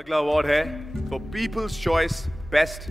अगला अवार्ड है for people's choice best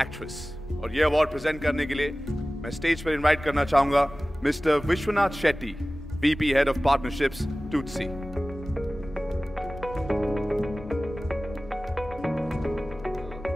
actress और ये अवार्ड प्रेजेंट करने के लिए मैं स्टेज पर इनवाइट करना चाहूँगा mister Vishwanath Shetty BP head of partnerships Tootsie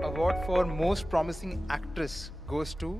award for most promising actress goes to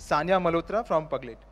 Sania Malhotra from Paglet.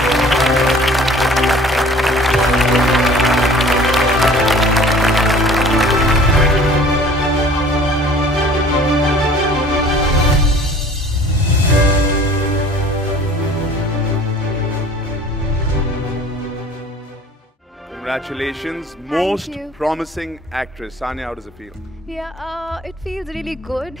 Congratulations, most you. promising actress. Sanya, how does it feel? Yeah, uh, it feels really good.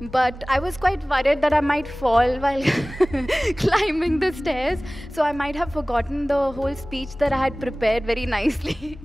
But I was quite worried that I might fall while climbing the stairs. So I might have forgotten the whole speech that I had prepared very nicely.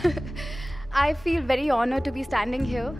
I feel very honored to be standing here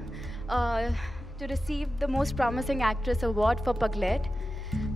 uh, to receive the Most Promising Actress Award for Pagglait.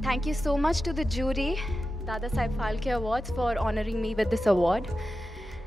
Thank you so much to the jury, Dadasaheb Phalke Awards, for honoring me with this award.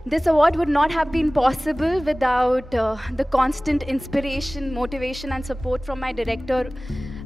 This award would not have been possible without uh, the constant inspiration, motivation, and support from my director,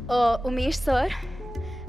uh, Umesh sir.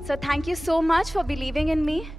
So thank you so much for believing in me,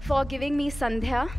for giving me Sandhya.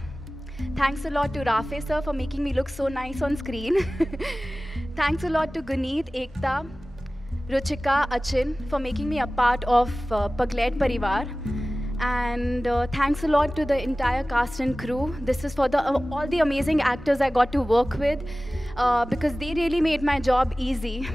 Thanks a lot to Rafey sir for making me look so nice on screen. Thanks a lot to Guneet, Ekta, Ruchika, Achin for making me a part of uh, Pagglait Parivar. And uh, thanks a lot to the entire cast and crew. This is for the, uh, all the amazing actors I got to work with uh, because they really made my job easy.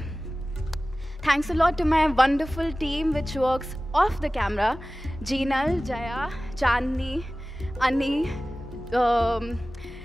Thanks a lot to my wonderful team which works off the camera. Jinal, Jaya, Chandni, Ani, um,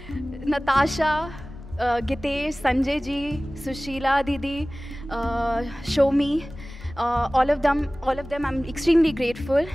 Natasha, uh, Gitesh, Sanjay ji, Sushila Didi, uh, Shomi, all of them, all of them, I'm extremely grateful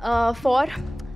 uh, for.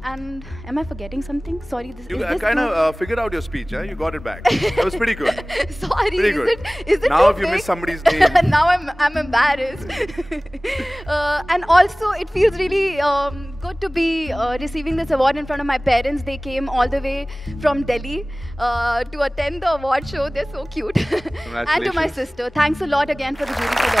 And am I forgetting something? Sorry, this You is this kind of uh, figured out your speech, huh? You got it back. That was pretty good. Sorry, Pretty is good. it is it Now if you miss somebody's name. now I'm I'm embarrassed. uh, and also, it feels really um, good to be uh, receiving this award in front of my parents. They came all the way from Delhi uh, to attend the award show. They're so cute. and to my sister. Thanks a lot again for the jury for the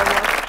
award.